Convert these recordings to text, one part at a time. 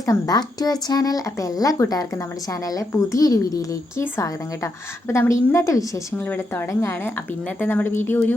Welcome back to our channel അപ്പോൾ എല്ലാ കൂട്ടുകാർക്കും നമ്മുടെ ചാനലിലെ പുതിയൊരു വീഡിയോയിലേക്ക് സ്വാഗതം കേട്ടോ. അപ്പോൾ നമ്മുടെ ഇന്നത്തെ വിശേഷങ്ങൾ ഇവിടെ തുടങ്ങുകയാണ് അപ്പോൾ ഇന്നത്തെ നമ്മുടെ വീഡിയോ ഒരു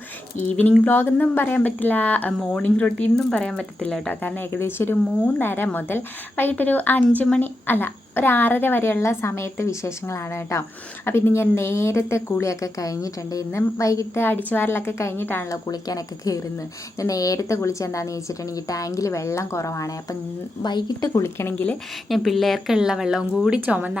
ഈവനിങ് വ്ളോഗ് എന്നും പറയാൻ പറ്റില്ല മോർണിംഗ് റൊട്ടീൻ എന്നും പറയാൻ പറ്റത്തില്ല കേട്ടോ. കാരണം ഏകദേശം ഒരു മൂന്നര മുതൽ വൈകിട്ടൊരു അഞ്ച് മണി അല്ല ഒരു ആറര വരെയുള്ള സമയത്ത് വിശേഷങ്ങളാണ് കേട്ടോ. അപ്പോൾ ഇന്ന് ഞാൻ നേരത്തെ കുളിയൊക്കെ കഴിഞ്ഞിട്ടുണ്ട്. ഇന്ന് വൈകിട്ട് അടിച്ചുവാരലൊക്കെ കഴിഞ്ഞിട്ടാണല്ലോ കുളിക്കാനൊക്കെ കയറുന്നത്. ഞാൻ നേരത്തെ കുളിച്ചെന്താണെന്ന് ചോദിച്ചിട്ടുണ്ടെങ്കിൽ ടാങ്കിൽ വെള്ളം കുറവാണ്. അപ്പം വൈകിട്ട് കുളിക്കണമെങ്കിൽ ഞാൻ പിള്ളേർക്കുള്ള വെള്ളവും കൂടി ചുമന്ന്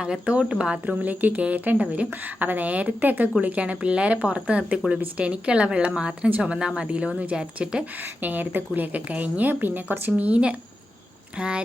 അകത്തോട്ട് ബാത്റൂമിലേക്ക് കയറ്റേണ്ടി വരും. അപ്പോൾ നേരത്തെ ഒക്കെ കുളിക്കുകയാണ് പിള്ളേരെ പുറത്ത് നിർത്തി കുളിപ്പിച്ചിട്ട് എനിക്കുള്ള വെള്ളം മാത്രം ചുമന്നാൽ മതിയല്ലോ എന്ന് വിചാരിച്ചിട്ട് നേരത്തെ കുളിയൊക്കെ കഴിഞ്ഞ് പിന്നെ കുറച്ച് മീൻ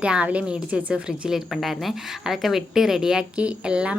രാവിലെ മേടിച്ച് വെച്ച് ഫ്രിഡ്ജിലിരിപ്പുണ്ടായിരുന്നേ അതൊക്കെ വെട്ടി റെഡിയാക്കി എല്ലാം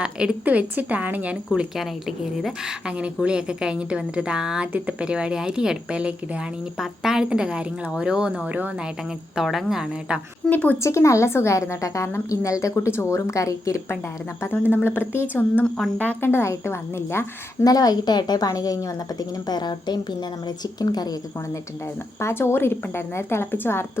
എടുത്തു വെച്ചിട്ടാണ് ഞാൻ കുളിക്കാനായിട്ട് കയറിയത്. അങ്ങനെ കുളിയൊക്കെ കഴിഞ്ഞിട്ട് വന്നിട്ട് ആദ്യത്തെ പരിപാടി അരി അടുപ്പയിലേക്ക് ഇടുകയാണ്. ഇനി പത്താഴത്തിന്റെ കാര്യങ്ങൾ ഓരോന്ന് ഓരോന്നായിട്ട് അങ്ങ് തുടങ്ങുകയാണ് കേട്ടോ. ഇന്നിപ്പോൾ ഉച്ചയ്ക്ക് നല്ല സുഖമായിരുന്നു കേട്ടോ. കാരണം ഇന്നലത്തെ കൂട്ട് ചോറും കറിയൊക്കെ ഇരിപ്പുണ്ടായിരുന്നു. അപ്പോൾ അതുകൊണ്ട് നമ്മൾ പ്രത്യേകിച്ച് ഒന്നും ഉണ്ടാക്കേണ്ടതായിട്ട് വന്നില്ല. ഇന്നലെ വൈകിട്ട് ഏട്ടയെ പണി കഴിഞ്ഞ് വന്നപ്പോഴത്തേക്കിനും പെറോട്ടയും പിന്നെ നമ്മുടെ ചിക്കൻ കറിയൊക്കെ കൊണ്ടുവന്നിട്ടുണ്ടായിരുന്നു. അപ്പോൾ ആ ചോറ് ഇരിപ്പുണ്ടായിരുന്നു. അത് തിളപ്പിച്ച് വാർത്ത്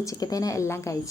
ഉച്ചയ്ക്കത്തേനും എല്ലാം കഴിച്ച്.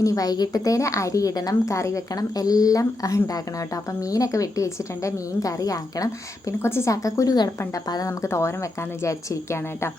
ഇനി വൈകിട്ടത്തേന് അരി ഇടണം കറി വെക്കണം എല്ലാം ഉണ്ടാക്കണം കേട്ടോ. അപ്പം മീനൊക്കെ വെട്ടി വെച്ചിട്ടുണ്ട് മീൻ കറി ആക്കണം. പിന്നെ കുറച്ച് ചക്കക്കുരു കിടപ്പുണ്ട് അപ്പോൾ അത് നമുക്ക് തോരൻ വെക്കാമെന്ന് വിചാരിച്ചിരിക്കുകയാണ് കേട്ടോ.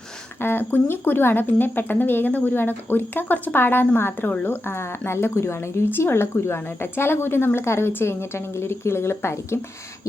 കുഞ്ഞു കുരുവാണ് പിന്നെ പെട്ടെന്ന് വേഗുന്ന കുരുവാണ്. ഒരുക്കാൻ കുറച്ച് പാടാന്ന് മാത്രമേ ഉള്ളൂ. നല്ല കുരുവാണ് രുചിയുള്ള കുരുവാണ് കേട്ടോ. ചില കുരു നമ്മൾ കറി വെച്ച് കഴിഞ്ഞിട്ടുണ്ടെങ്കിൽ ഒരു കിളുകിളിപ്പായിരിക്കും.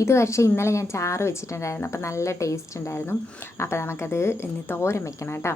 ഇത് പക്ഷേ ഇന്നലെ ഞാൻ ചാറ് വെച്ചിട്ടുണ്ടായിരുന്നു അപ്പോൾ നല്ല ടേസ്റ്റ് ഉണ്ടായിരുന്നു. അപ്പോൾ നമുക്കത് ഇനി തോരൻ വെക്കണം കേട്ടോ.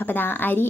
അപ്പോൾ ദാ അരി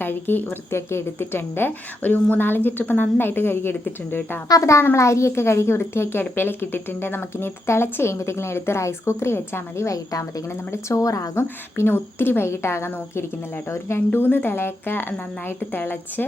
കഴുകി വൃത്തിയാക്കി എടുത്തിട്ടുണ്ട്. ഒരു മൂന്നാലഞ്ച് ട്രിപ്പ് നന്നായിട്ട് കഴുകി എടുത്തിട്ടുണ്ട് കേട്ടോ. അപ്പോൾ ദാ നമ്മൾ അരിയൊക്കെ കഴുകി വൃത്തിയാക്കി അടുപ്പിലേക്ക് ഇട്ടിട്ടുണ്ട്. നമുക്കിനി ഇത് തിളച്ച് കഴിയുമ്പോഴത്തേക്കിനും എടുത്ത് റൈസ് കുക്കറി വെച്ചാൽ മതി. വൈകിട്ടാകുമ്പോഴത്തേക്കിനും നമ്മുടെ ചോറാകും. പിന്നെ ഒത്തിരി വൈകിട്ടാകാൻ നോക്കിയിരിക്കുന്നില്ല കേട്ടോ. ഒരു രണ്ട് മൂന്ന് തിളയൊക്കെ നന്നായിട്ട് തിളച്ച്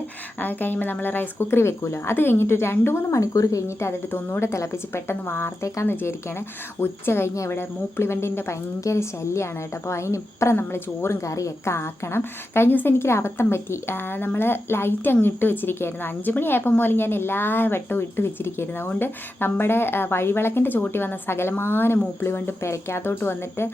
കഴിയുമ്പോൾ നമ്മൾ റൈസ് കുക്കറി വെക്കുമല്ലോ അത് കഴിഞ്ഞിട്ട് രണ്ട് മൂന്ന് മണിക്കൂർ കഴിഞ്ഞിട്ട് അതെടുത്ത് ഒന്നുകൂടെ തിളപ്പിച്ച് പെട്ടെന്ന് വാർത്തേക്കാന്ന് വിചാരിക്കുകയാണ്. ഉച്ച കഴിഞ്ഞ് ഇവിടെ മൂപ്പിളിവണ്ടിന്റെ ഭയങ്കര ശല്യമാണ് കേട്ടോ. അപ്പോൾ അതിനിപ്പുറം നമ്മൾ ചോറും കറിയൊക്കെ ആക്കണം. കഴിഞ്ഞ ദിവസം എനിക്കൊരു അബദ്ധം പറ്റി. നമ്മൾ ലൈറ്റ് അങ്ങ് ഇട്ട് വെച്ചിരിക്കുകയായിരുന്നു അഞ്ച് മണിയായപ്പം പോലെ ഞാൻ എല്ലാ വട്ടവും ഇട്ട് വെച്ചിരിക്കുകയായിരുന്നു അതുകൊണ്ട് നമ്മുടെ വഴിവിളക്കിന്റെ ചോട്ടി വന്ന സകലമാന മൂപ്പിളി കൊണ്ട് പെരയ്ക്കകത്തോട്ട് വന്നിട്ട്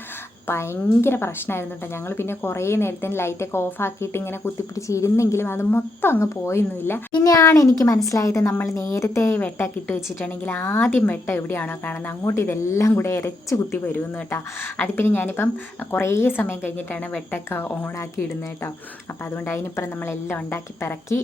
ഭയങ്കര പ്രശ്നമായിരുന്നു കേട്ടോ ഞങ്ങൾ പിന്നെ കുറേ നേരത്തിന് ലൈറ്റൊക്കെ ഓഫാക്കിയിട്ട് ഇങ്ങനെ കുത്തിപ്പിടിച്ച് ഇരുന്നെങ്കിലും അത് മൊത്തം അങ്ങ് പോയൊന്നുമില്ല. പിന്നെയാണ് എനിക്ക് മനസ്സിലായത് നമ്മൾ നേരത്തെ വെട്ടൊക്കെ ഇട്ട് വെച്ചിട്ടുണ്ടെങ്കിൽ ആദ്യം വെട്ട എവിടെയാണോ കാണുന്നത്? അങ്ങോട്ട് ഇതെല്ലാം കൂടെ ഇരച്ച് കുത്തി വരുമെന്ന് കേട്ടോ. അത് പിന്നെ ഞാനിപ്പം കുറേ സമയം കഴിഞ്ഞിട്ടാണ് വെട്ടൊക്കെ ഓണാക്കി ഇടുന്നത്. കേട്ടോ. അപ്പോൾ അതുകൊണ്ട് അതിനിപ്പുറം നമ്മളെല്ലാം ഉണ്ടാക്കി പിറക്കി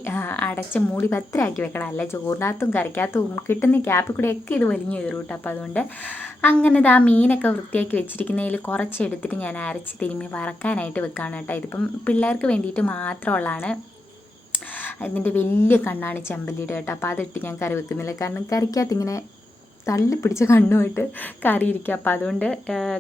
അടച്ച് മൂടി ഭദ്രമാക്കി വെക്കണം. അല്ലെ ചോറിനകത്തും കറിക്കകത്തും കിട്ടുന്ന ഗ്യാപ്പിൽ കൂടെയൊക്കെ ഇത് വലിഞ്ഞു കയറും കേട്ടോ. അപ്പോൾ അതുകൊണ്ട് അങ്ങനെ ആ മീനൊക്കെ വൃത്തിയാക്കി വെച്ചിരിക്കുന്നതിൽ കുറച്ചെടുത്തിട്ട് ഞാൻ അരച്ച് തിരുമ്മി വറക്കാനായിട്ട് വെക്കുകയാണ് കേട്ടോ. ഇതിപ്പം പിള്ളേർക്ക് വേണ്ടിയിട്ട് മാത്രമുള്ളതാണ്. ഇതിന്റെ വലിയ കണ്ണാണ് ചെമ്പല്ലിയുടെ കേട്ടോ. അപ്പോൾ അതിട്ട് ഞാൻ കറി വെക്കുന്നില്ല. കാരണം കറിക്കകത്ത് ഇങ്ങനെ തള്ളി പിടിച്ച കണ്ണുമായിട്ട് കറിയിരിക്കുക അപ്പോൾ അതുകൊണ്ട്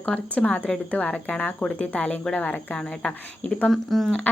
കുറച്ച് മാത്രം എടുത്ത് വറക്കാണ്. ആ കൊടുത്തി തലയും കൂടെ വറക്കാണ് കേട്ടോ. ഇതിപ്പം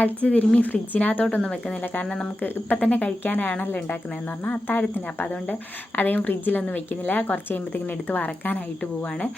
അരച്ച് തിരുമ്മി ഫ്രിഡ്ജിനകത്തോട്ടൊന്നും വെക്കുന്നില്ല. കാരണം നമുക്ക് ഇപ്പം തന്നെ കഴിക്കാനാണല്ലോ ഉണ്ടാക്കുന്നതെന്ന് പറഞ്ഞാൽ അത്താഴത്തിന് അപ്പോൾ അതുകൊണ്ട് അധികം ഫ്രിഡ്ജിലൊന്നും വെക്കുന്നില്ല. കുറച്ച് കഴിയുമ്പോഴത്തേക്കിനും എടുത്ത് വറക്കാനായിട്ട് പോവാണ്.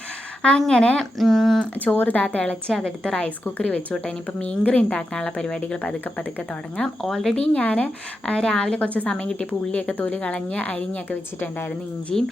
അങ്ങനെ ചോറ് താ തിളച്ച് അതെടുത്ത് റൈസ് കുക്കറിൽ വെച്ചു കേട്ടോ ഇനിയിപ്പോൾ മീൻകറി ഉണ്ടാക്കാനുള്ള പരിപാടികൾ പതുക്കെ പതുക്കെ തുടങ്ങാം. ഓൾറെഡി ഞാൻ രാവിലെ കുറച്ച് സമയം കിട്ടിയപ്പോൾ ഉള്ളിയൊക്കെ തൊലി കളഞ്ഞ് അരിഞ്ഞൊക്കെ വെച്ചിട്ടുണ്ടായിരുന്നു ഇഞ്ചിയും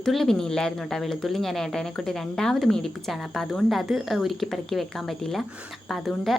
വെളുത്തുള്ളി പിന്നെ ഇല്ലായിരുന്നു കേട്ടോ വെളുത്തുള്ളി ഞാൻ ഏട്ടനെ കൊണ്ട് രണ്ടാമത് മേടിപ്പിച്ചാണ്. അപ്പോൾ അതുകൊണ്ട് അത് ഒരുക്കി പെറുക്കി വെക്കാൻ പറ്റില്ല. അപ്പോൾ അതുകൊണ്ട്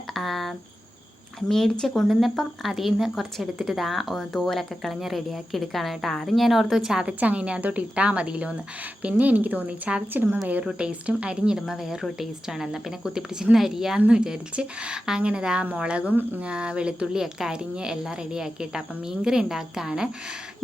മേടിച്ച് കൊണ്ടുവന്നപ്പം അതിൽ നിന്ന് കുറച്ചെടുത്തിട്ട് ഓ, തോലൊക്കെ കളഞ്ഞ് റെഡിയാക്കി എടുക്കുകയാണ് കേട്ടോ. ഞാൻ ഓർത്ത് ചതച്ച് അങ്ങനെ അതോട്ട് ഇട്ടാൽ മതിയല്ലോ എന്ന് പിന്നെ എനിക്ക് തോന്നി ചതച്ചിടുമ്പോൾ വേറൊരു ടേസ്റ്റും അരിഞ്ഞിടുമ്പോൾ വേറൊരു ടേസ്റ്റുമാണ് എന്നാൽ പിന്നെ കുത്തിപ്പിടിച്ചിരുന്ന് അരിയാന്ന് വിചാരിച്ച് അങ്ങനെ ഇതാ മുളകും വെളുത്തുള്ളിയൊക്കെ അരിഞ്ഞ് എല്ലാം റെഡിയാക്കിയിട്ട് അപ്പം മീൻകറി ഉണ്ടാക്കുകയാണ്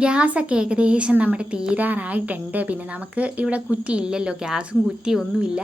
ഗ്യാസൊക്കെ ഏകദേശം നമ്മുടെ തീരാറായിട്ടുണ്ട്. പിന്നെ നമുക്ക് ഇവിടെ കുറ്റി ഇല്ലല്ലോ ഗ്യാസും കുറ്റിയും ഒന്നുമില്ല.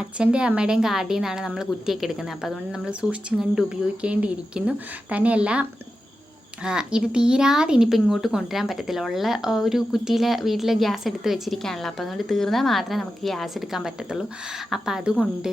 അച്ഛന്റെ അമ്മയുടെയും കാർഡിൽ നിന്നാണ് നമ്മൾ കുറ്റിയൊക്കെ എടുക്കുന്നത്. അപ്പോൾ അതുകൊണ്ട് നമ്മൾ സൂക്ഷിച്ചും കണ്ട് ഉപയോഗിക്കേണ്ടിയിരിക്കുന്നു തന്നെയല്ല ഇത് തീരാതെ ഇനിയിപ്പോൾ ഇങ്ങോട്ട് കൊണ്ടുവരാൻ പറ്റത്തില്ല. ഉള്ള ഒരു കുറ്റിയിൽ വീട്ടിൽ ഗ്യാസ് എടുത്ത് വെച്ചിരിക്കുകയാണല്ലോ. അപ്പോൾ അതുകൊണ്ട് തീർന്നാൽ മാത്രമേ നമുക്ക് ഗ്യാസ് എടുക്കാൻ പറ്റത്തുള്ളൂ. അപ്പോൾ അതുകൊണ്ട്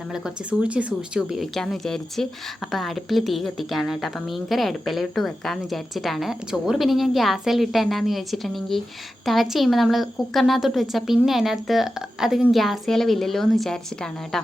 നമ്മൾ കുറച്ച് സൂക്ഷിച്ച് സൂക്ഷിച്ച് ഉപയോഗിക്കാമെന്ന് വിചാരിച്ച് അപ്പോൾ അടുപ്പിൽ തീ കത്തിക്കാണ് കേട്ടോ. അപ്പോൾ മീൻകറി അടുപ്പിലോട്ട് വെക്കാമെന്ന് വിചാരിച്ചിട്ടാണ്. ചോറ് പിന്നെ ഞാൻ ഗ്യാസിലിട്ട് എന്നാന്ന് ചോദിച്ചിട്ടുണ്ടെങ്കിൽ തിളച്ച് കഴിയുമ്പോൾ നമ്മൾ കുക്കറിനകത്തോട്ട് വെച്ചാൽ പിന്നെ അതിനകത്ത് അധികം ഗ്യാസ് ചിലവില്ലല്ലോ എന്ന് വിചാരിച്ചിട്ടാണ് കേട്ടോ.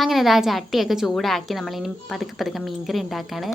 അങ്ങനെ ഇതാ ചട്ടിയൊക്കെ ചൂടാക്കി നമ്മളിനി പതുക്കെ പതുക്കെ മീൻകറി ഉണ്ടാക്കാണ്.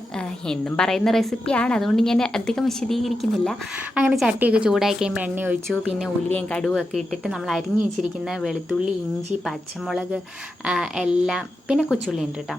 എന്നും പറയുന്ന റെസിപ്പിയാണ് അതുകൊണ്ട് ഞാൻ അധികം വിശദീകരിക്കുന്നില്ല. അങ്ങനെ ചട്ടിയൊക്കെ ചൂടാക്കി കഴിയുമ്പോൾ എണ്ണ ഒഴിച്ചു. പിന്നെ ഉലുവയും ഒക്കെ ഇട്ടിട്ട് നമ്മൾ അരിഞ്ഞു വെച്ചിരിക്കുന്ന വെളുത്തുള്ളി ഇഞ്ചി പച്ചമുളക് എല്ലാം പിന്നെ കൊച്ചുള്ളി ഉണ്ട് കേട്ടോ.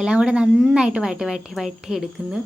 എല്ലാം കൂടെ നന്നായിട്ട് വഴറ്റി വഴറ്റി വഴറ്റി എടുക്കുന്നു.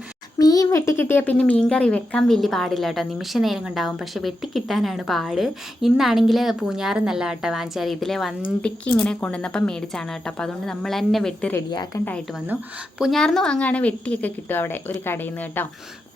മീൻ വെട്ടിക്കിട്ടിയാൽ പിന്നെ മീൻ കറി വെക്കാൻ വലിയ പാടില്ല കേട്ടോ. നിമിഷ നേരം കൊണ്ടാവും. പക്ഷെ വെട്ടിക്കിട്ടാനാണ് പാട്. ഇന്നാണെങ്കിൽ പൂഞ്ഞാറ് നല്ല കേട്ടോ വാങ്ങിച്ചാൽ ഇതിലെ വണ്ടിക്ക് ഇങ്ങനെ കൊണ്ടുവന്നപ്പം മേടിച്ചാണ് കേട്ടോ. അപ്പോൾ അതുകൊണ്ട് നമ്മൾ തന്നെ വെട്ടി റെഡിയാക്കേണ്ടതായിട്ട് വന്നു. പൂഞ്ഞാറിന്ന് വാങ്ങാണ് വെട്ടിയൊക്കെ കിട്ടും അവിടെ ഒരു കടയിൽ നിന്ന് കേട്ടോ.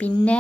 പിന്നെ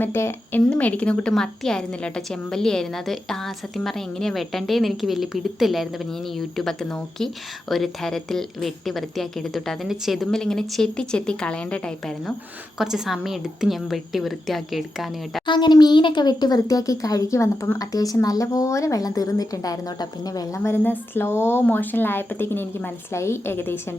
മറ്റേ എന്ന് മേടിക്കുന്ന കുട്ടി മത്തി ആയിരുന്നില്ല കേട്ടോ. ചെമ്പല്ലി ആയിരുന്നു. അത് ആ സത്യം പറഞ്ഞാൽ എങ്ങനെയാണ് വെട്ടണ്ടേന്ന് എനിക്ക് വലിയ പിടുത്തില്ലായിരുന്നു പിന്നെ ഞാൻ യൂട്യൂബൊക്കെ നോക്കി ഒരു തരത്തിൽ വെട്ടി വൃത്തിയാക്കി എടുത്തിട്ട്. അതിന്റെ ചെതുമ്പിൽ ഇങ്ങനെ ചെത്തി ചെത്തി കളയേണ്ട ടൈപ്പായിരുന്നു. കുറച്ച് സമയം എടുത്ത് ഞാൻ വെട്ടി വൃത്തിയാക്കി എടുക്കാൻ കേട്ടോ. അങ്ങനെ മീനൊക്കെ വെട്ടി വൃത്തിയാക്കി കഴുകി വന്നപ്പം അത്യാവശ്യം നല്ലപോലെ വെള്ളം തീർന്നിട്ടുണ്ടായിരുന്നു കേട്ടോ. പിന്നെ വെള്ളം വരുന്ന സ്ലോ മോഷനിലായപ്പോഴത്തേക്കിന് എനിക്ക് മനസ്സിലായി ഏകദേശം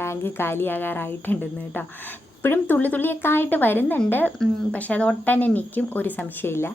ടാങ്ക് കാലിയാകാറായിട്ടുണ്ടെന്ന് കേട്ടോ. ഇപ്പോഴും തുള്ളി തുള്ളിയൊക്കെ ആയിട്ട് വരുന്നുണ്ട്. പക്ഷെ അത് നിൽക്കും ഒരു സംശയമില്ല.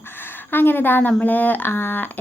അങ്ങനെ ഇതാ നമ്മൾ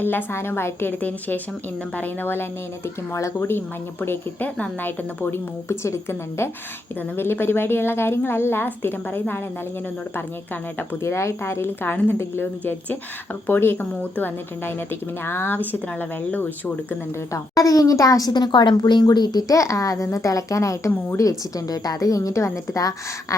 എല്ലാ സാധനവും വഴറ്റിയെടുത്തതിന് ശേഷം എന്നും പറയുന്ന പോലെ തന്നെ ഇതിനകത്തേക്ക് മുളക് പൊടിയും മഞ്ഞൾപ്പൊടിയൊക്കെ ഇട്ട് നന്നായിട്ടൊന്ന് പൊടി മൂപ്പിച്ചെടുക്കുന്നുണ്ട്. ഇതൊന്നും വലിയ പരിപാടിയുള്ള കാര്യങ്ങളല്ല. സ്ഥിരം പറയുന്നതാണ്. എന്നാലും ഞാൻ ഒന്നുകൂടെ പറഞ്ഞേക്കാണ് കേട്ടോ. പുതിയതായിട്ട് ആരെങ്കിലും കാണുന്നുണ്ടെങ്കിലോ എന്ന് വിചാരിച്ച് അപ്പോൾ പൊടിയൊക്കെ മൂത്ത് വന്നിട്ടുണ്ട് അതിനകത്തേക്ക്. പിന്നെ ആവശ്യത്തിനുള്ള വെള്ളം ഒഴിച്ച് കൊടുക്കുന്നുണ്ട് കേട്ടോ. അത് കഴിഞ്ഞിട്ട് ആവശ്യത്തിന് കുടംപുളിയും കൂടി ഇട്ടിട്ട് അതൊന്ന് തിളയ്ക്കാനായിട്ട് മൂടി വെച്ചിട്ടുണ്ട് കേട്ടോ. അത് കഴിഞ്ഞിട്ട് വന്നിട്ട് ഇതാ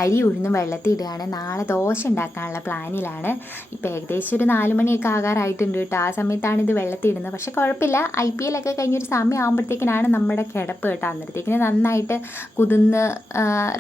അരി ഉഴുന്നും വെള്ളത്തിൽ ഇടുകയാണ്. നാളെ ദോശ ഉണ്ടാക്കാനുള്ള പ്ലാനിലാണ്. ഇപ്പോൾ ഏകദേശം ഒരു നാല് മണിയൊക്കെ ആകാറായിട്ടുണ്ട് കേട്ടോ. ആ സമയത്താണ് ഇത് വെള്ളത്തിടുന്നത് പക്ഷേ കുഴപ്പമില്ല. ഐ പി എല്ലൊക്കെ കഴിഞ്ഞൊരു സമയം ആകുമ്പോഴത്തേക്കിനാണ് നമ്മുടെ കിടപ്പ് കേട്ടോ അന്നേരത്തേക്കിന്. നന്നായിട്ട് കുതിർന്ന്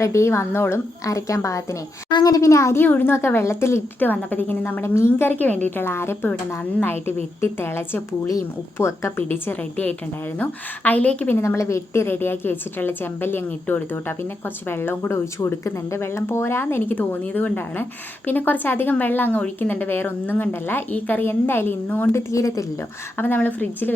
റെഡിയായി വന്നോളും അരയ്ക്കാൻ പാകത്തിനെ. അങ്ങനെ പിന്നെ അരി ഉഴുന്നൊക്കെ വെള്ളത്തിൽ ഇട്ടിട്ട് വന്നപ്പോഴത്തേക്കിനും നമ്മുടെ മീൻകറിക്ക് വേണ്ടിയിട്ടുള്ള അരപ്പ് ഇവിടെ നന്നായിട്ട് വെട്ടി തിളച്ച് പുളിയും ഉപ്പും ഒക്കെ പിടിച്ച് റെഡി ആയിട്ടുണ്ടായിരുന്നു. അതിലേക്ക് പിന്നെ നമ്മൾ വെട്ടി റെഡിയാക്കി വെച്ചിട്ടുള്ള ചെമ്പല്ലി അങ്ങ് ഇട്ട് കൊടുത്തു കേട്ടോ. പിന്നെ കുറച്ച് വെള്ളവും കൂടെ ഒഴിച്ച് കൊടുക്കുന്നുണ്ട്. വെള്ളം പോരാന്ന് എനിക്ക് തോന്നിയത് കൊണ്ടാണ്. പിന്നെ കുറച്ചധികം വെള്ളം അങ്ങ് ഒഴിക്കുന്നുണ്ട്. വേറെ ഒന്നും കൊണ്ടല്ല. ഈ കറി എന്തായാലും ഇന്നുകൊണ്ട് തീരത്തില്ലല്ലോ. അപ്പം നമ്മൾ ഫ്രിഡ്ജിൽ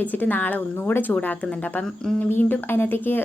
വെച്ചിട്ട് നാളെ ഒന്നുകൂടെ ചൂടാക്കുന്നുണ്ട്. അപ്പം വീണ്ടും അതിനകത്തേക്ക്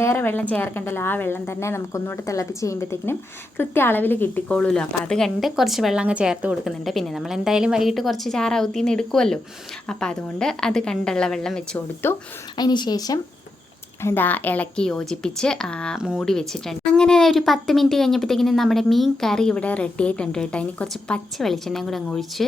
വേറെ വെള്ളം ചേർക്കണ്ടല്ലോ? ആ വെള്ളം തന്നെ നമുക്കൊന്നുകൂടെ തിളപ്പിച്ച് കഴിയുമ്പോഴത്തേക്കിനും കൃത്യ അളവിൽ കിട്ടിക്കോളൂല്ലോ. അപ്പോൾ അത് കണ്ട് കുറച്ച് വെള്ളം അങ്ങ് ചേർത്ത് കൊടുക്കുന്നുണ്ട്. പിന്നെ നമ്മൾ എന്തായാലും വൈകിട്ട് കുറച്ച് ചാറാവുത്തിന്ന് എടുക്കുമല്ലോ അപ്പോൾ അതുകൊണ്ട് അത് കണ്ടുള്ള വെള്ളം വെച്ച് കൊടുത്തു. അതിന് ശേഷം എന്താ ഇളക്കി യോജിപ്പിച്ച് മൂടി വെച്ചിട്ടുണ്ട്. അങ്ങനെ ഒരു പത്ത് മിനിറ്റ് കഴിഞ്ഞപ്പോഴത്തേക്കിനും നമ്മുടെ മീൻ കറി ഇവിടെ റെഡി ആയിട്ടുണ്ട് കേട്ടോ. ഇനി കുറച്ച് പച്ച വെളിച്ചെണ്ണയും കൂടെ അങ്ങ് ഒഴിച്ച്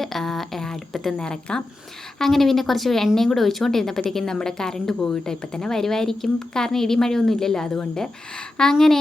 അടുപ്പത്ത് നിറക്കാം അങ്ങനെ പിന്നെ കുറച്ച് എണ്ണയും കൂടെ ഒഴിച്ചുകൊണ്ടിരുന്നപ്പോഴത്തേക്കും നമ്മുടെ കറണ്ട് പോയിട്ടോ. ഇപ്പം തന്നെ വരുമായിരിക്കും. കാരണം ഇടി മഴയൊന്നും ഇല്ലല്ലോ അതുകൊണ്ട്. അങ്ങനെ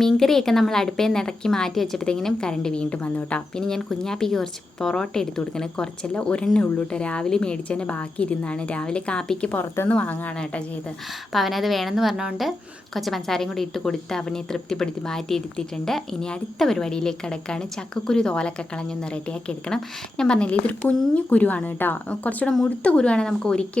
മീൻകറിയൊക്കെ നമ്മൾ അടുപ്പേ നിറക്കി മാറ്റി വെച്ചപ്പോഴത്തേക്കിനും കറണ്ട് വീണ്ടും വന്നു കേട്ടോ. പിന്നെ ഞാൻ കുഞ്ഞാപ്പിക്ക് കുറച്ച് പൊറോട്ട എടുത്തു കൊടുക്കണേ കുറച്ചല്ല ഒരെണ്ണേ ഉള്ളൂ കേട്ടോ. രാവിലെ മേടിച്ചതിന്റെ ബാക്കി ഇരുന്നാണ്. രാവിലെ കാപ്പിക്ക് പുറത്തുനിന്ന് വാങ്ങുകയാണ് കേട്ടോ ചെയ്തത്. അപ്പോൾ അവനത് വേണമെന്ന് പറഞ്ഞുകൊണ്ട് കുറച്ച് പഞ്ചസാരയും കൂടി ഇട്ട് കൊടുത്ത് അവനെ തൃപ്തിപ്പെടുത്തി മാറ്റി എടുത്തിട്ടുണ്ട് ഇനി അടുത്ത പരിപാടിയിലേക്ക് കിടക്കുകയാണ്. ചക്കക്കുരു തോലൊക്കെ കളഞ്ഞൊന്ന് റെഡിയാക്കി എടുക്കണം. ഞാൻ പറഞ്ഞില്ലേ ഇതൊരു കുഞ്ഞു കുരുവാണ് കേട്ടോ. കുറച്ചുകൂടെ മുഴുത്ത കുരുവാണെങ്കിൽ നമുക്ക് ഒരുക്കി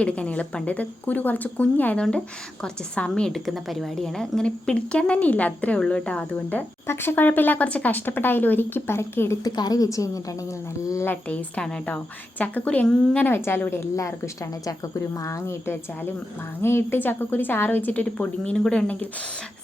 എടുക്കാൻ എളുപ്പമുണ്ട്. ഇത് കുരു കുറച്ച് കുഞ്ഞായതുകൊണ്ട് കുറച്ച് സമയം എടുക്കുന്ന പരിപാടിയാണ്. ഇങ്ങനെ പിടിക്കാൻ തന്നെ ഇല്ല അത്രേ ഉള്ളൂ കേട്ടോ അതുകൊണ്ട്. പക്ഷേ കുഴപ്പമില്ല കുറച്ച് കഷ്ടപ്പെട്ടായാലും ഒരുക്കി പരക്കി എടുത്ത് കറി വെച്ച് കഴിഞ്ഞിട്ടുണ്ടെങ്കിൽ നല്ല ടേസ്റ്റാണ് കേട്ടോ. ചക്കക്കുരു എങ്ങനെ വെച്ചാലും ഇവിടെ എല്ലാവർക്കും ഇഷ്ടമാണ്. ചക്കക്കുരു മാങ്ങയിട്ട് വെച്ചാലും മാങ്ങയിട്ട് ചക്കക്കുരു ചാറ് വെച്ചിട്ടൊരു പൊടിമീനും കൂടെ ഉണ്ടെങ്കിൽ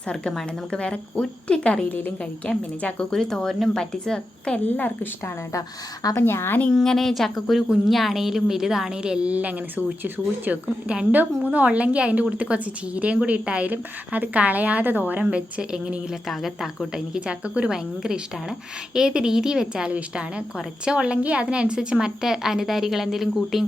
സ്വർഗമാണ് നമുക്ക് വേറെ ഒരു കറിയിലും കഴിക്കാം. പിന്നെ ചക്കക്കുരു തോരനും പറ്റിച്ചതൊക്കെ എല്ലാവർക്കും ഇഷ്ടമാണ് കേട്ടോ. അപ്പം ഞാനിങ്ങനെ ചക്കക്കുരു കുഞ്ഞാണേലും വലുതാണേലും എല്ലാം അങ്ങനെ സൂക്ഷിച്ച് സൂക്ഷിച്ച് വെക്കും. രണ്ടോ മൂന്നോ ഉള്ളെങ്കിൽ അതിന്റെ കൂട്ടത്തിൽ കുറച്ച് ചീരയും കൂടി ഇട്ടായാലും അത് കളയാതെ തോരം വെച്ച് എങ്ങനെയെങ്കിലുമൊക്കെ അകത്താക്കൂട്ടോ കേട്ടോ എനിക്ക് ചക്കക്കുരു ഭയങ്കര ഇഷ്ടമാണ് ഏത് രീതി വെച്ചാലും ഇഷ്ടമാണ് കുറച്ച് ഉള്ളെങ്കിൽ അതിനനുസരിച്ച് മറ്റ് അനുതാരികൾ എന്തെങ്കിലും കൂട്ടിയും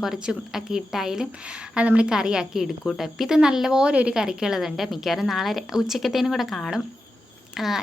കുറച്ചും ഒക്കെ ഇട്ടായാലും അത് നമ്മൾ കറിയാക്കി എടുക്കും കേട്ടോ ഇപ്പം ഇത് നല്ലപോലെ ഒരു കറിക്കുള്ളതുണ്ട്. മിക്കവാറും നാളെ ഉച്ചക്കത്തേനും കൂടെ കാണും.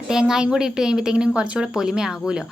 തേങ്ങായും കൂടി ഇട്ട് കഴിയുമ്പോഴത്തേക്കിനും കുറച്ചുകൂടെ പൊലിമയാകുമല്ലോ.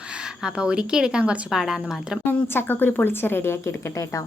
അപ്പോൾ ഒരുക്കി എടുക്കാൻ കുറച്ച് പാടാന്ന് മാത്രം. ചക്കക്കുരു പൊളിച്ച് റെഡിയാക്കി എടുക്കട്ടെ കേട്ടോ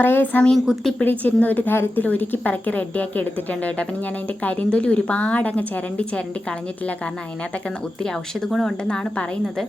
കുറേ സമയം കുത്തിപ്പിടിച്ചിരുന്ന ഒരു തരത്തിൽ ഒരുക്കി പറക്കി റെഡിയാക്കി എടുത്തിട്ടുണ്ട് കേട്ടോ. പിന്നെ ഞാൻ അതിന്റെ കരിന്തൊലി ഒരുപാട് അങ്ങ് ചിരണ്ടി ചിരണ്ടി കളഞ്ഞിട്ടില്ല. കാരണം അതിനകത്തൊക്കെ ഒത്തിരി ഔഷധ ഗുണം ഉണ്ടെന്നാണ് പറയുന്നത്.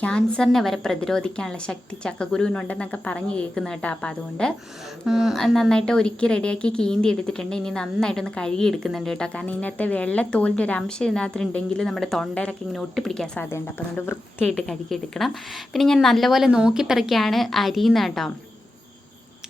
ക്യാൻസറിനെ വരെ പ്രതിരോധിക്കാനുള്ള ശക്തി ചക്കഗുരുവിനുണ്ടെന്നൊക്കെ പറഞ്ഞു കേൾക്കുന്നത് കേട്ടോ. അപ്പോൾ അതുകൊണ്ട് നന്നായിട്ട് ഒരുക്കി റെഡിയാക്കി കീന്തി എടുത്തിട്ടുണ്ട്. ഇനി നന്നായിട്ടൊന്ന് കഴുകി എടുക്കുന്നുണ്ട് കേട്ടോ. കാരണം ഇതിനകത്തെ വെള്ളത്തോലിന്റെ ഒരു അംശം ഇതിനകത്തുണ്ടെങ്കിൽ നമ്മുടെ തൊണ്ടയിലൊക്കെ ഇങ്ങനെ ഒട്ടിപ്പിടിക്കാൻ സാധ്യതയുണ്ട്. അപ്പോൾ അതുകൊണ്ട് വൃത്തിയായിട്ട് കഴുകി എടുക്കണം. പിന്നെ ഞാൻ നല്ലപോലെ നോക്കി പെറുക്കിയാണ് അരിയുന്നത് കേട്ടോ.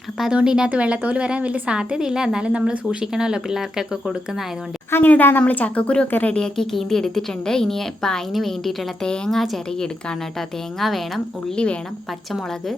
അപ്പോൾ അതുകൊണ്ട് ഇതിനകത്ത് വെള്ളത്തോൽ വരാൻ വലിയ സാധ്യതയില്ല. എന്നാലും നമ്മൾ സൂക്ഷിക്കണമല്ലോ പിള്ളേർക്കൊക്കെ കൊടുക്കുന്നതായതുകൊണ്ട്. അങ്ങനെ ഇതാ നമ്മൾ ചക്കക്കുരു ഒക്കെ റെഡിയാക്കി കീന്തി എടുത്തിട്ടുണ്ട്. ഇനി ഇപ്പം അതിന് വേണ്ടിയിട്ടുള്ള തേങ്ങ ചിരകി എടുക്കുകയാണ് കേട്ടോ. തേങ്ങ വേണം ഉള്ളി വേണം പച്ചമുളക്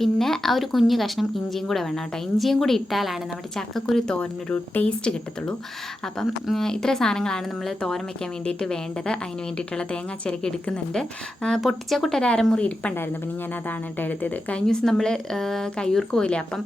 പിന്നെ ഒരു കുഞ്ഞു കഷ്ണം ഇഞ്ചിയും കൂടെ വേണം കേട്ടോ. ഇഞ്ചിയും കൂടി ഇട്ടാലാണ് നമ്മുടെ ചക്കക്കുരു തോരനൊരു ടേസ്റ്റ് കിട്ടത്തുള്ളൂ. അപ്പം ഇത്ര സാധനങ്ങളാണ് നമ്മൾ തോരൻ വയ്ക്കാൻ വേണ്ടിയിട്ട് വേണ്ടത്. അതിന് വേണ്ടിയിട്ടുള്ള തേങ്ങ ചിരകി എടുക്കുന്നുണ്ട്. ആ, പൊട്ടിച്ച കൂട്ട് ഒരു അരമുറി ഇരിപ്പുണ്ടായിരുന്നു. പിന്നെ ഞാൻ അതാണ് കേട്ടോ എടുത്തത്. കഴിഞ്ഞ ദിവസം നമ്മൾ കയ്യൂർക്ക് പോയില്ലേ? അപ്പം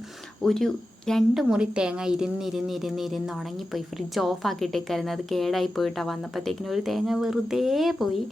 ഒരു രണ്ട് മുറി തേങ്ങ ഇരുന്ന് ഇരുന്ന് ഇരുന്ന് ഇരുന്ന് ഉണങ്ങിപ്പോയി. ഫ്രിഡ്ജ് ഓഫ് ആക്കിയിട്ടേക്കായിരുന്നു. അത് കേടായി പോയിട്ടാണ് വന്നപ്പോഴത്തേക്കിനും ഒരു തേങ്ങ വെറുതെ പോയി.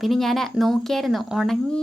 പിന്നെ ഞാൻ നോക്കിയായിരുന്നു. ഉണങ്ങി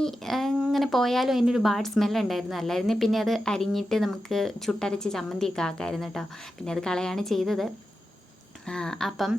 ഇങ്ങനെ പോയാലും അതിനൊരു ബാഡ് സ്മെല്ല് ഉണ്ടായിരുന്നു. അല്ലായിരുന്നു പിന്നെ അത് അരിഞ്ഞിട്ട് നമുക്ക് ചുട്ടരച്ച് ചമ്മന്തിയൊക്കെ ആക്കായിരുന്നു കേട്ടോ പിന്നെ അത് കളയാണ് ചെയ്തത്. അപ്പം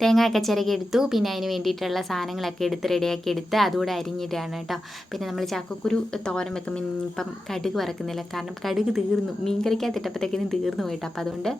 തേങ്ങയൊക്കെ ചിരകി എടുത്തു പിന്നെ അതിന് വേണ്ടിയിട്ടുള്ള സാധനങ്ങളൊക്കെ എടുത്ത് റെഡിയാക്കി എടുത്ത് അതുകൂടെ അരിഞ്ഞിട്ടാണ് കേട്ടോ. പിന്നെ നമ്മൾ ചാക്കക്കുരു തോരൻ വെക്കുമ്പോൾ ഇനിയിപ്പം കടുക് വറക്കുന്നില്ല. കാരണം കടുക് തീർന്നു. മീൻ കറിക്കാത്തിട്ടപ്പോഴത്തേക്കിനും തീർന്നു പോയിട്ടോ അപ്പോൾ അതുകൊണ്ട്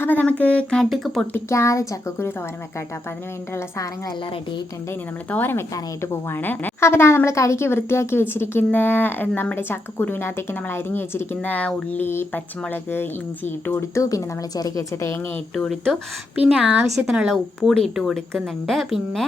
അപ്പോൾ നമുക്ക് കടുക് പൊട്ടിക്കാതെ ചക്കക്കുരു തോരൻ വെക്കാം കേട്ടോ. അപ്പോൾ അതിന് വേണ്ടിയുള്ള സാധനങ്ങളെല്ലാം റെഡി ആയിട്ടുണ്ട്. ഇനി നമ്മൾ തോരൻ വെക്കാനായിട്ട് പോവുകയാണ് അപ്പോൾ നമ്മൾ കഴുകി വൃത്തിയാക്കി വെച്ചിരിക്കുന്ന നമ്മുടെ ചക്കക്കുരുവിനകത്തേക്ക് നമ്മൾ അരിഞ്ഞ് വെച്ചിരിക്കുന്ന ഉള്ളി പച്ചമുളക് ഇഞ്ചി ഇട്ട് കൊടുത്തു. പിന്നെ നമ്മൾ ചിരകി വെച്ച തേങ്ങ ഇട്ട് കൊടുത്തു. പിന്നെ ആവശ്യത്തിനുള്ള ഉപ്പൂടി ഇട്ട് കൊടുക്കുന്നുണ്ട്. പിന്നെ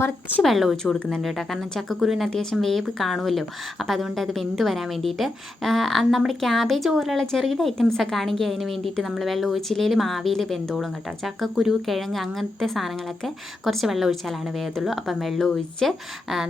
കുറച്ച് വെള്ളം ഒഴിച്ച് കൊടുക്കുന്നുണ്ട് കേട്ടോ. കാരണം ചക്കക്കുരുവിന് അത്യാവശ്യം വേവ് കാണുമല്ലോ. അപ്പോൾ അതുകൊണ്ട് അത് വെന്ത് വരാൻ വേണ്ടിയിട്ട് ആ, നമ്മുടെ ക്യാബേജ് പോലുള്ള ചെറുകിട ഐറ്റംസ് ഒക്കെ ആണെങ്കിൽ അതിന് വേണ്ടിയിട്ട് നമ്മൾ വെള്ളം ഒഴിച്ചില്ലെങ്കിലും ആവിയിൽ വെന്തോളും കേട്ടോ. ചക്കക്കുരു കിഴങ്ങ് അങ്ങനത്തെ സാധനങ്ങളൊക്കെ കുറച്ച് വെള്ളം ഒഴിച്ചാലാണ് വേഗത്തുള്ളൂ അപ്പം വെള്ളം ഒഴിച്ച്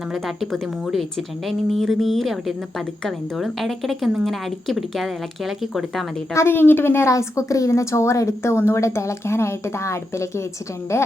നമ്മൾ തട്ടിപ്പൊത്തി മൂടി വെച്ചിട്ടുണ്ട്. ഇനി നീര് നീര് അവിടെ ഇരുന്ന് പതുക്കെ വെന്തോളും. ഇടയ്ക്കിടയ്ക്ക് ഒന്നും ഇങ്ങനെ അടുക്കി പിടിക്കാതെ ഇളക്കി ഇളക്കി കൊടുത്താൽ മതി കേട്ടോ. അത് കഴിഞ്ഞിട്ട് പിന്നെ റൈസ് കുക്കറിൽ ഇരുന്ന് ചോറെടുത്ത് ഒന്നുകൂടെ തിളയ്ക്കാനായിട്ട് ഇതാ അടുപ്പിലേക്ക് വെച്ചിട്ടുണ്ട്.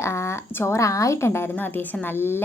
ചോറായിട്ടുണ്ടായിരുന്നു അത്യാവശ്യം നല്ല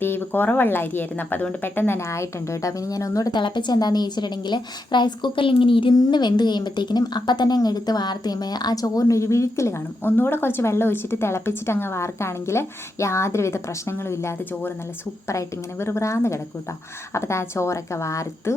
വേവ് കുറവുള്ള അരിയായിരുന്നു അപ്പോൾ അതുകൊണ്ട് പെട്ടെന്ന് തന്നെ ആയിട്ടുണ്ട് കേട്ടോ. പിന്നെ ഞാൻ ഒന്നുകൂടെ തിളപ്പിച്ച് എന്താണെന്ന് ചോദിച്ചിട്ടുണ്ടെങ്കിൽ റൈസ് കുക്കറിൽ ഇങ്ങനെ ഇരുന്ന് വെന്ത് കഴിയുമ്പോഴത്തേക്കിനും അപ്പം തന്നെ അങ്ങ് എടുത്ത് വാർത്ത് കഴിയുമ്പോൾ ആ ചോറിനൊരു വിഴുക്കൽ കാണും. ഒന്നുകൂടെ കുറച്ച് വെള്ളം ഒഴിച്ചിട്ട് തിളപ്പിച്ചിട്ട് അങ്ങ് വാർക്കുകയാണെങ്കിൽ യാതൊരുവിധ പ്രശ്നങ്ങളും ഇല്ലാതെ ചോറ് നല്ല സൂപ്പറായിട്ട് ഇങ്ങനെ വെറുവിറാന്ന് കിടക്കും കേട്ടോ. അപ്പോൾ ആ ചോറൊക്കെ വാർത്തു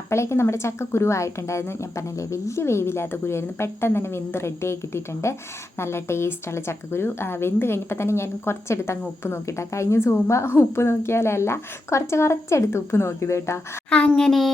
അപ്പോഴേക്കും നമ്മുടെ ചക്ക കുരുവായിട്ടുണ്ടായിരുന്നു. ഞാൻ പറഞ്ഞില്ലേ വലിയ വേവില്ലാത്ത കുരുവായിരുന്നു. പെട്ടെന്ന് തന്നെ വെന്ത് റെഡിയായി കിട്ടിയിട്ടുണ്ട്. നല്ല ടേസ്റ്റുള്ള ചക്കക്കുരു വെന്ത് കഴിഞ്ഞപ്പോൾ തന്നെ ഞാൻ കുറച്ചെടുത്ത് അങ്ങ് ഉപ്പ് നോക്കിയിട്ടാ. കഴിഞ്ഞ സൂമ ഉപ്പ് നോക്കിയാലല്ല കുറച്ച് കുറച്ചെടുത്ത് ഉപ്പ് നോക്കിയത് കേട്ടോ. അങ്ങനെ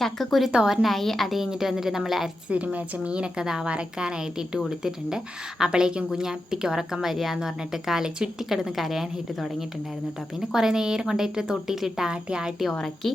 ചക്കക്കുരു തോരനായി. അത് കഴിഞ്ഞിട്ട് വന്നിട്ട് നമ്മൾ അരച്ച് തിരുമേച്ച മീനൊക്കെ അതാ വറക്കാനായിട്ട് ഇട്ട് കൊടുത്തിട്ടുണ്ട്. അപ്പോഴേക്കും കുഞ്ഞാപ്പിക്ക് ഉറക്കം വരിക എന്ന് പറഞ്ഞിട്ട് കാല ചുറ്റിക്കിടന്ന് കരയാനായിട്ട് തുടങ്ങിയിട്ടുണ്ടായിരുന്നു കേട്ടോ. പിന്നെ കുറേ നേരം കൊണ്ടായിട്ട് തൊട്ടിയിലിട്ട് ആട്ടി ആട്ടി ഉറക്കി.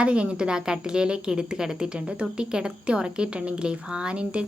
അത് കഴിഞ്ഞിട്ട് ഇതാ കട്ടിലയിലേക്ക് എടുത്ത് കിടത്തിയിട്ടുണ്ട്. തൊട്ടി കിടത്തി ഉറക്കിയിട്ടുണ്ടെങ്കിൽ ഫാനിന്റെ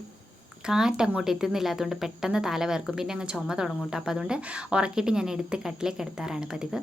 കാറ്റ് അങ്ങോട്ട് എത്തുന്നില്ലാത്തതുകൊണ്ട് പെട്ടെന്ന് തല വേർക്കും. പിന്നെ അങ്ങ് ചുമ തുടങ്ങും കേട്ടോ. അപ്പോൾ അതുകൊണ്ട് ഉറക്കിയിട്ട് ഞാൻ എടുത്ത് കട്ടിലേക്ക് എടുത്താറാണ് പതിവ്.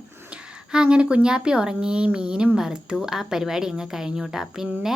അങ്ങനെ കുഞ്ഞാപ്പി ഉറങ്ങി മീനും വറുത്തു ആ പരിപാടി അങ്ങ് കഴിഞ്ഞു കേട്ടോ. പിന്നെ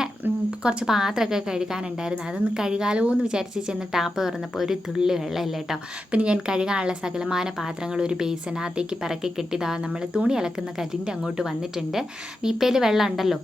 കുറച്ച് പാത്രമൊക്കെ കഴുകാനുണ്ടായിരുന്നു. അതൊന്ന് കഴുകാലോ എന്ന് വിചാരിച്ച് ചെന്ന് ടാപ്പ് തുറന്നപ്പോൾ ഒരു തുള്ളി വെള്ളമില്ല കേട്ടോ. പിന്നെ ഞാൻ കഴുകാനുള്ള സകലമാന പാത്രങ്ങൾ ഒരു ബേസിനകത്തേക്ക് പറക്കി കെട്ടിയതാ നമ്മൾ തുണി അലക്കുന്ന കരിന്റെ അങ്ങോട്ട് വന്നിട്ടുണ്ട്. വീപ്പയിൽ വെള്ളം ഉണ്ടല്ലോ.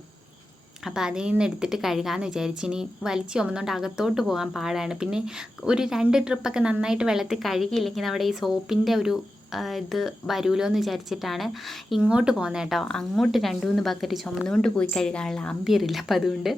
അപ്പോൾ അതിൽ നിന്ന് എടുത്തിട്ട് കഴുകാമെന്ന് വിചാരിച്ച് ഇനി വലിച്ച് ചുമന്നുകൊണ്ട് അകത്തോട്ട് പോകാൻ പാടാണ്. പിന്നെ ഒരു രണ്ട് ട്രിപ്പൊക്കെ നന്നായിട്ട് വെള്ളത്തിൽ കഴുകിയില്ലെങ്കിൽ അവിടെ ഈ സോപ്പിന്റെ ഒരു ഇത് വരുമല്ലോ എന്ന് വിചാരിച്ചിട്ടാണ് ഇങ്ങോട്ട് പോകുന്നത് കേട്ടോ അങ്ങോട്ട് രണ്ട് മൂന്ന് ബക്കറ്റ് ചുമന്നുകൊണ്ട് പോയി കഴുകാനുള്ള ആംബിയറില്ല അപ്പം അതുകൊണ്ട്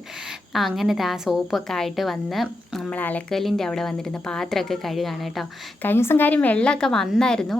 അങ്ങനത്തെ ആ സോപ്പൊക്കെ ആയിട്ട് വന്ന് നമ്മൾ അലക്കലിന്റെ അവിടെ വന്നിരുന്ന പാത്രമൊക്കെ കഴുകാണ് കേട്ടോ കഴിഞ്ഞ ദിവസം കാര്യം വെള്ളമൊക്കെ വന്നായിരുന്നു.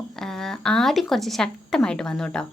ആദ്യം കുറച്ച് ശക്തമായിട്ട് വന്നു കേട്ടോ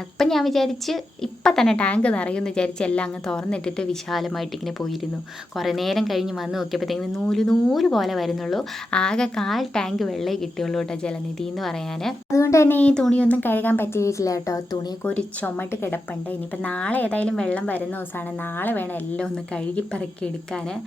അപ്പം ഞാൻ വിചാരിച്ച് ഇപ്പം തന്നെ ടാങ്ക് നിറയുമെന്ന് വിചാരിച്ച് എല്ലാം അങ്ങ് തുറന്നിട്ടിട്ട് വിശാലമായിട്ട് ഇങ്ങനെ പോയിരുന്നു. കുറേ നേരം കഴിഞ്ഞ് വന്ന് നോക്കിയപ്പോഴത്തേക്കും നൂൽ നൂൽ പോലെ വരുന്നുള്ളൂ. ആകെ കാൽ ടാങ്ക് വെള്ളമേ കിട്ടിയുള്ളൂ കേട്ടോ ജലനിധി എന്ന് പറയാൻ അതുകൊണ്ട് തന്നെ ഈ തുണിയൊന്നും കഴുകാൻ പറ്റിയിട്ടില്ല കേട്ടോ. തുണിയൊക്കെ ഒരു ചുമട്ട് കിടപ്പുണ്ട്. ഇനിയിപ്പോൾ നാളെ ഏതായാലും വെള്ളം വരുന്ന ദിവസമാണ്. നാളെ വേണം എല്ലാം ഒന്ന് കഴുകി പറക്കി എടുക്കാൻ.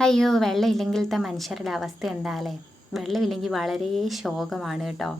അയ്യോ വെള്ളം ഇല്ലെങ്കിലത്തെ മനുഷ്യരുടെ അവസ്ഥ എന്താല്ലേ? വെള്ളമില്ലെങ്കിൽ വളരെ ശോകമാണ് കേട്ടോ.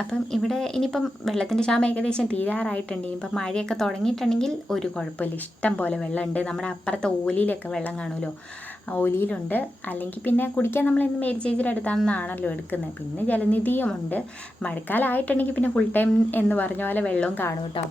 അപ്പം ഇവിടെ ഇനിയിപ്പം വെള്ളത്തിന്റെ ക്ഷാമം ഏകദേശം തീരാറായിട്ടുണ്ട്. ഇനിയിപ്പം മഴയൊക്കെ തുടങ്ങിയിട്ടുണ്ടെങ്കിൽ ഒരു കുഴപ്പമില്ല. ഇഷ്ടം പോലെ വെള്ളമുണ്ട്. നമ്മുടെ അപ്പുറത്തെ ഓലിയിലൊക്കെ വെള്ളം കാണുമല്ലോ. ഓലിയിലുണ്ട് അല്ലെങ്കിൽ പിന്നെ കുടിക്കാൻ നമ്മൾ ഇന്ന് മേരിച്ചേച്ചിയുടെ അടുത്താണെന്നാണല്ലോ എടുക്കുന്നത്. പിന്നെ ജലനിധിയും ഉണ്ട്. മഴക്കാലമായിട്ടുണ്ടെങ്കിൽ പിന്നെ ഫുൾ ടൈം എന്ന് പറഞ്ഞ പോലെ വെള്ളവും കാണും കേട്ടോ.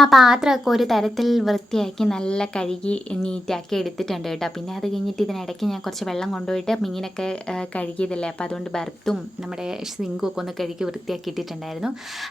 ആ പാത്രമൊക്കെ ഒരു തരത്തിൽ വൃത്തിയാക്കി നല്ല കഴുകി നീറ്റാക്കി എടുത്തിട്ടുണ്ട് കേട്ടോ. പിന്നെ അത് കഴിഞ്ഞിട്ട് ഇതിനിടയ്ക്ക് ഞാൻ കുറച്ച് വെള്ളം കൊണ്ടുപോയിട്ട് മീനൊക്കെ കഴുകിയതല്ലേ. അപ്പോൾ അതുകൊണ്ട് ബർത്തും നമ്മുടെ സിങ്കും ഒക്കെ ഒന്ന് കഴുകി വൃത്തിയാക്കി ഇട്ടിട്ടുണ്ടായിരുന്നു.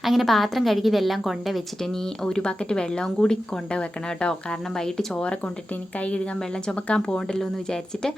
അങ്ങനെ പാത്രം കഴുകിയതെല്ലാം കൊണ്ട് വെച്ചിട്ട് ഇനി ഒരു ബക്കറ്റ് വെള്ളവും കൂടി കൊണ്ട് വെക്കണം കേട്ടോ. കാരണം വൈകിട്ട് ചോറൊക്കെ കൊണ്ടിട്ട് ഇനി കൈ കഴുകാൻ വെള്ളം ചുമക്കാൻ പോകണ്ടല്ലോ എന്ന് വിചാരിച്ചിട്ട്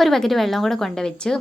ഒരു ബക്കറ്റ് വെള്ളം കൂടെ കൊണ്ട് വെച്ചു.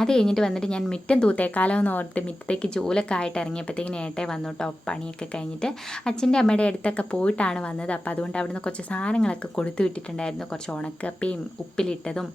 അത് കഴിഞ്ഞിട്ട് വന്നിട്ട് ഞാൻ മിറ്റം തൂത്തേക്കാലം എന്ന് ഓർത്ത് മിറ്റത്തേക്ക് ജോലൊക്കെ ആയിട്ട് ഇറങ്ങിയപ്പോഴത്തേക്കിന് ഏട്ടേ വന്നു കേട്ടോ പണിയൊക്കെ കഴിഞ്ഞിട്ട്. അച്ഛന്റെ അമ്മയുടെ അടുത്തൊക്കെ പോയിട്ടാണ് വന്നത്. അപ്പോൾ അതുകൊണ്ട് അവിടുന്ന് കുറച്ച് സാധനങ്ങളൊക്കെ കൊടുത്തു വിട്ടിട്ടുണ്ടായിരുന്നു. കുറച്ച് ഉണക്കപ്പയും ഉപ്പിലിട്ടതും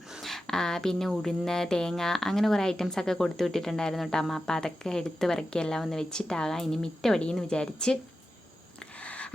പിന്നെ ഉഴുന്ന് തേങ്ങ അങ്ങനെ കുറേ ഐറ്റംസൊക്കെ കൊടുത്തു വിട്ടിട്ടുണ്ടായിരുന്നു കേട്ടോ അമ്മ. അപ്പോൾ അതൊക്കെ എടുത്ത് പറക്കി എല്ലാം ഒന്ന് വെച്ചിട്ടാകാം. ഇനി മിറ്റവടിയെന്ന് വിചാരിച്ച്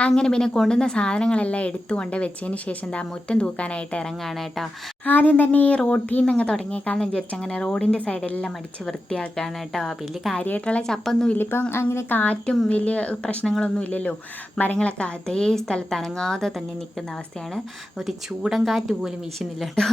അങ്ങനെ പിന്നെ കൊണ്ടുവന്ന സാധനങ്ങളെല്ലാം എടുത്തുകൊണ്ട് വെച്ചതിന് ശേഷം എന്താ മുറ്റം തൂക്കാനായിട്ട് ഇറങ്ങാണ് കേട്ടോ. ആദ്യം തന്നെ ഈ റോഡിൽ നിന്ന് അങ്ങ് തുടങ്ങിയേക്കാന്ന് വിചാരിച്ച് അങ്ങനെ റോഡിന്റെ സൈഡെല്ലാം അടിച്ച് വൃത്തിയാക്കുകയാണ് കേട്ടോ. വലിയ കാര്യമായിട്ടുള്ള ചപ്പൊന്നും ഇല്ല ഇപ്പം അങ്ങനെ കാറ്റും വലിയ പ്രശ്നങ്ങളൊന്നും ഇല്ലല്ലോ. മരങ്ങളൊക്കെ അതേ സ്ഥലത്ത് അനങ്ങാതെ തന്നെ നിൽക്കുന്ന അവസ്ഥയാണ്. ഒരു ചൂടൻ കാറ്റ് പോലും വീശുന്നില്ല കേട്ടോ.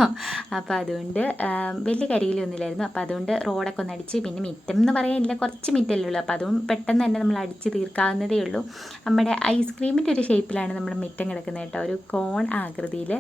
അപ്പോൾ അതുകൊണ്ട് വലിയ കരിയിലൊന്നുമില്ലായിരുന്നു അപ്പോൾ അതുകൊണ്ട് റോഡൊക്കെ ഒന്ന് അടിച്ച് പിന്നെ മിറ്റം എന്ന് പറയാനില്ല കുറച്ച് മിറ്റല്ലേ ഉള്ളൂ. അപ്പോൾ അതും പെട്ടെന്ന് തന്നെ നമ്മൾ അടിച്ച് തീർക്കാവുന്നതേ ഉള്ളൂ. നമ്മുടെ ഐസ്ക്രീമിന്റെ ഒരു ഷേപ്പിലാണ് നമ്മൾ മിറ്റം കിടക്കുന്നത് കേട്ടോ. ഒരു കോൺ ആകൃതിയിൽ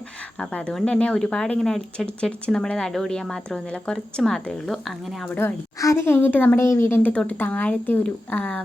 അപ്പോൾ അതുകൊണ്ട് തന്നെ ഒരുപാട് ഇങ്ങനെ അടിച്ചടിച്ചടിച്ച് നമ്മുടെ നടുവൊടിയാൻ മാത്രമൊന്നുമില്ല. കുറച്ച് മാത്രമേ ഉള്ളൂ. അങ്ങനെ അവിടെ അടി അത് കഴിഞ്ഞിട്ട് നമ്മുടെ ഈ വീടിന്റെ തൊട്ട് താഴത്തെ ഒരു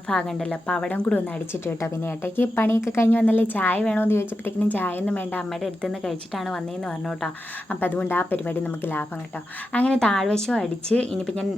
ഭാഗം ഉണ്ടല്ലോ അപ്പോൾ അവിടെ കൂടി ഒന്ന് അടിച്ചിട്ട് കേട്ടോ. പിന്നെ ഏട്ടയ്ക്ക് പണിയൊക്കെ കഴിഞ്ഞ് വന്നല്ലേ ചായ വേണമെന്ന് ചോദിച്ചപ്പോഴത്തേക്കിനും ചായ ഒന്നും വേണ്ട. അമ്മയുടെ അടുത്ത് നിന്ന് കഴിച്ചിട്ടാണ് വന്നതെന്ന് പറഞ്ഞു കേട്ടോ. അപ്പോൾ അതുകൊണ്ട് ആ പരിപാടി നമുക്ക് ലാഭം കേട്ടോ. അങ്ങനെ താഴ്വശം അടിച്ച് ഇനിയിപ്പോൾ ഞാൻ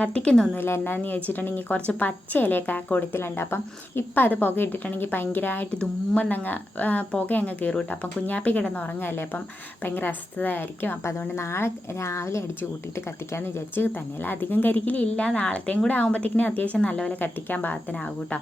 കത്തിക്കുന്നൊന്നുമില്ല എന്നാന്ന് ചോദിച്ചിട്ടുണ്ടെങ്കിൽ കുറച്ച് പച്ച ഇലയൊക്കെ ആ കൊടുത്തിലുണ്ട്. അപ്പം ഇപ്പം അത് പുക ഇട്ടിട്ടുണ്ടെങ്കിൽ ഭയങ്കരമായിട്ട് ദുമ്മെന്നങ്ങ് അങ്ങ് പുക അങ്ങ് കയറും കേട്ടോ അപ്പം കുഞ്ഞാപ്പി കിടന്ന് ഉറങ്ങുകയല്ലേ അപ്പം ഭയങ്കര അസ്വസ്ഥതയായിരിക്കും. അപ്പം അതുകൊണ്ട് നാളെ രാവിലെ അടിച്ച് കൂട്ടിയിട്ട് കത്തിക്കാമെന്ന് വിചാരിച്ച് തന്നെയല്ല അധികം കരിക്കിലില്ല നാളത്തെയും കൂടെ ആകുമ്പോഴത്തേക്കിനും അത്യാവശ്യം നല്ലപോലെ കത്തിക്കാൻ പാകത്തിനാകും കേട്ടോ.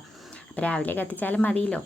അപ്പോൾ രാവിലെ കത്തിച്ചാലും മതിയല്ലോ.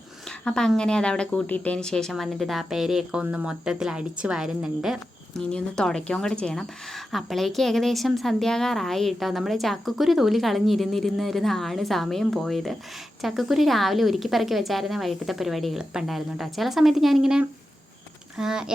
അപ്പം അങ്ങനെ അതവിടെ കൂട്ടിയിട്ടതിന് ശേഷം വന്നിട്ട് ഇതാ പേരയൊക്കെ ഒന്ന് മൊത്തത്തിൽ അടിച്ച് വരുന്നുണ്ട്. ഇനി ഒന്ന് തുടയ്ക്കുകയും കൂടെ ചെയ്യണം. അപ്പോഴേക്ക് ഏകദേശം സന്ധ്യാകാറായി കേട്ടോ. നമ്മൾ ചക്കക്കുരു തോലി കളഞ്ഞിരുന്നിരുന്നിരുന്നാണ് സമയം പോയത്. ചക്കക്കുരു രാവിലെ ഒരുക്കി പറക്കി വെച്ചായിരുന്ന വൈകിട്ടത്തെ പരിപാടി എളുപ്പമുണ്ടായിരുന്നു കേട്ടോ. ചില സമയത്ത് ഞാനിങ്ങനെ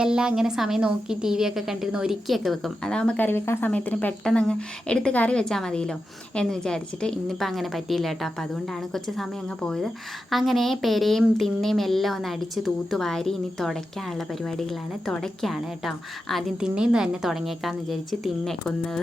എല്ലാം ഇങ്ങനെ സമയം നോക്കി ടി വി ഒക്കെ കണ്ടിരുന്ന് ഒരുക്കിയൊക്കെ വെക്കും. അതാകുമ്പോൾ കറി വെക്കാൻ സമയത്തിന് പെട്ടെന്ന് അങ്ങ് എടുത്ത് കറി വെച്ചാൽ മതിയല്ലോ എന്ന് വിചാരിച്ചിട്ട് ഇന്നിപ്പോൾ അങ്ങനെ പറ്റിയില്ല കേട്ടോ. അപ്പോൾ അതുകൊണ്ടാണ് കുറച്ച് സമയം അങ്ങ് പോയത്. അങ്ങനെ പെരയും തിണ്ണയും എല്ലാം ഒന്ന് അടിച്ച് തൂത്ത് വാരി ഇനി തുടയ്ക്കാനുള്ള പരിപാടികളാണ് തുടയ്ക്കാണ് കേട്ടോ. ആദ്യം തിണ്ണയിൽ തന്നെ തുടങ്ങിയേക്കാമെന്ന് വിചാരിച്ച് തിണ്ണയൊക്കെ ഒന്ന്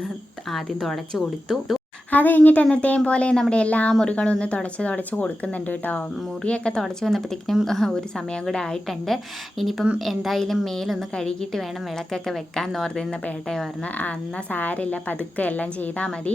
ആദ്യം തുടച്ച് കൊടുത്തു. അത് കഴിഞ്ഞിട്ട് എന്നത്തെയും പോലെ നമ്മുടെ എല്ലാ മുറികളും ഒന്ന് തുടച്ച് തുടച്ച് കൊടുക്കുന്നുണ്ട് കേട്ടോ. മുറിയൊക്കെ തുടച്ച് വന്നപ്പോഴത്തേക്കും ഒരു സമയം കൂടെ ആയിട്ടുണ്ട്. ഇനിയിപ്പം എന്തായാലും മേലൊന്ന് കഴുകിയിട്ട് വേണം വിളക്കൊക്കെ വെക്കാൻ ഓർത്തിരുന്ന പേട്ടയെ പറഞ്ഞു. എന്നാൽ സാരില്ല പതുക്കെ എല്ലാം ചെയ്താൽ മതി.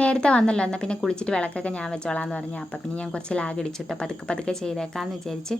നേരത്തെ വന്നല്ലോ എന്നാൽ പിന്നെ കുളിച്ചിട്ട് വിളക്കൊക്കെ ഞാൻ വെച്ചോളാം എന്ന് പറഞ്ഞു. അപ്പം പിന്നെ ഞാൻ കുറച്ച് ലാഗ് അടിച്ചിട്ട് പതുക്കെ പതുക്കെ ചെയ്തേക്കാമെന്ന് വിചാരിച്ച്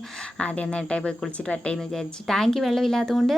ആദ്യം നേട്ടേ പോയി കുളിച്ചിട്ട് വരട്ടെ എന്ന് വിചാരിച്ച് ടാങ്കി വെള്ളമില്ലാത്തതുകൊണ്ട്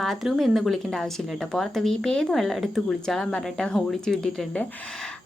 ബാത്റൂമിൽ നിന്ന് കുളിക്കേണ്ട ആവശ്യമില്ല കേട്ടോ പുറത്ത് വീപ്പ് ഏത് വെള്ളം എടുത്ത് കുളിച്ചോളാം പറഞ്ഞിട്ട് ഓടിച്ചു വിട്ടിട്ടുണ്ട്.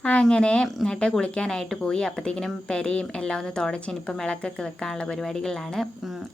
അങ്ങനെ എന്നിട്ട് കുളിക്കാനായിട്ട് പോയി. അപ്പോഴത്തേക്കിനും പെരയും എല്ലാം ഒന്ന് തുടച്ച് ഇനിയിപ്പം വിളക്കൊക്കെ വെക്കാനുള്ള പരിപാടികളിലാണ്.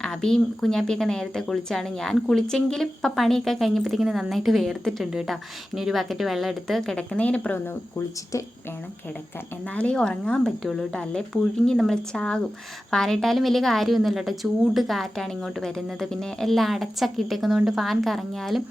അബിയും കുഞ്ഞാപ്പിയൊക്കെ നേരത്തെ കുളിച്ചാണ്. ഞാൻ കുളിച്ചെങ്കിലും ഇപ്പം പണിയൊക്കെ കഴിഞ്ഞപ്പോഴത്തേക്കിനും നന്നായിട്ട് വേർത്തിട്ടുണ്ട് കേട്ടോ. ഇനി ഒരു ബക്കറ്റ് വെള്ളം എടുത്ത് കിടക്കുന്നതിനപ്പുറം ഒന്ന് കുളിച്ചിട്ട് വേണം കിടക്കാൻ. എന്നാലേ ഉറങ്ങാൻ പറ്റുള്ളൂ കേട്ടോ. അല്ലേ? പുഴുങ്ങി നമ്മൾ ചാകും. ഫാനിട്ടാലും വലിയ കാര്യമൊന്നുമില്ല കേട്ടോ. ചൂട് കാറ്റാണ് ഇങ്ങോട്ട് വരുന്നത്. പിന്നെ എല്ലാം അടച്ചൊക്കെ ഇട്ടേക്കുന്നതുകൊണ്ട് ഫാൻ കറങ്ങിയാലും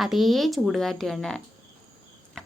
അതേ ചൂട് കാറ്റ് തന്നെ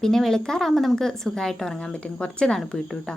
പിന്നെ വെളുക്കാറാകുമ്പോൾ നമുക്ക് സുഖമായിട്ട് ഉറങ്ങാൻ പറ്റും. കുറച്ച് തണുപ്പ് കിട്ടും കേട്ടോ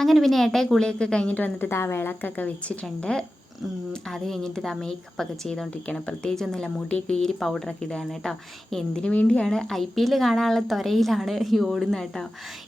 അങ്ങനെ പിന്നെ ഏട്ടായി കുളിയൊക്കെ കഴിഞ്ഞിട്ട് വന്നിട്ട് ഇതാ വിളക്കൊക്കെ വെച്ചിട്ടുണ്ട്. അത് കഴിഞ്ഞിട്ട് ഇതാ മേക്കപ്പ് ഒക്കെ ചെയ്തുകൊണ്ടിരിക്കുകയാണ് പ്രത്യേകിച്ചൊന്നുമില്ല മുടിയൊക്കെ ഈരി പൗഡറൊക്കെ ഇടുകയാണ് കേട്ടോ. എന്തിനു വേണ്ടിയാണ് ഐ പി എൽ കാണാനുള്ള ത്വരയിലാണ് ഈ ഓടുന്നത് കേട്ടോ.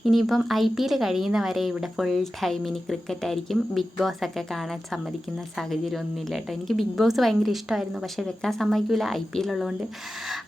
ഇനിയിപ്പം ഐ പി എൽ കഴിയുന്നവരെ ഇവിടെ ഫുൾ ടൈം ഇനി ക്രിക്കറ്റ് ആയിരിക്കും. ബിഗ് ബോസ് ഒക്കെ കാണാൻ സമ്മതിക്കുന്ന സാഹചര്യം ഒന്നുമില്ല കേട്ടോ. എനിക്ക് ബിഗ് ബോസ് ഭയങ്കര ഇഷ്ടമായിരുന്നു പക്ഷേ വെക്കാൻ സമ്മതിക്കില്ല ഐ പി എൽ ഉള്ളതുകൊണ്ട്.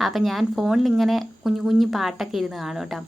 അപ്പം ഞാൻ ഫോണിൽ ഇങ്ങനെ കുഞ്ഞു കുഞ്ഞു പാട്ടൊക്കെ ഇരുന്ന് കാണും കേട്ടോ.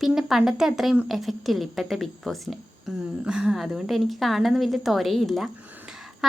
പിന്നെ പണ്ടത്തെ അത്രയും എഫക്റ്റ് ഇല്ല ഇപ്പോഴത്തെ ബിഗ് ബോസിന് അതുകൊണ്ട് എനിക്ക് കാണണമെന്ന് വലിയ ത്വരയില്ല.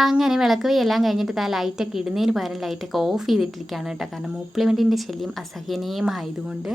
അങ്ങനെ വിളക്ക് എല്ലാം കഴിഞ്ഞിട്ട് ആ ലൈറ്റൊക്കെ ഇടുന്നതിന് പകരം ലൈറ്റൊക്കെ ഓഫ് ചെയ്തിട്ടിരിക്കുകയാണ് കേട്ടോ. കാരണം മൂപ്പിളിവെണ്ടിന്റെ ശല്യം അസഹനീയമായതുകൊണ്ട്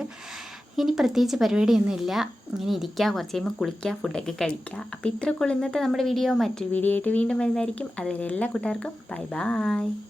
ഇനി പ്രത്യേകിച്ച് പരിപാടിയൊന്നുമില്ല. ഇങ്ങനെ ഇരിക്കുക കുറച്ച് കഴിയുമ്പോൾ കുളിക്കുക ഫുഡൊക്കെ കഴിക്കുക. അപ്പോൾ ഇത്രയൊക്കെ ഉള്ളൂ ഇന്നത്തെ നമ്മുടെ വീഡിയോ. മറ്റൊരു വീഡിയോ ആയിട്ട് വീണ്ടും വരുന്നതായിരിക്കും. അതുവരെ എല്ലാ കൂട്ടുകാർക്കും ബൈ ബൈ.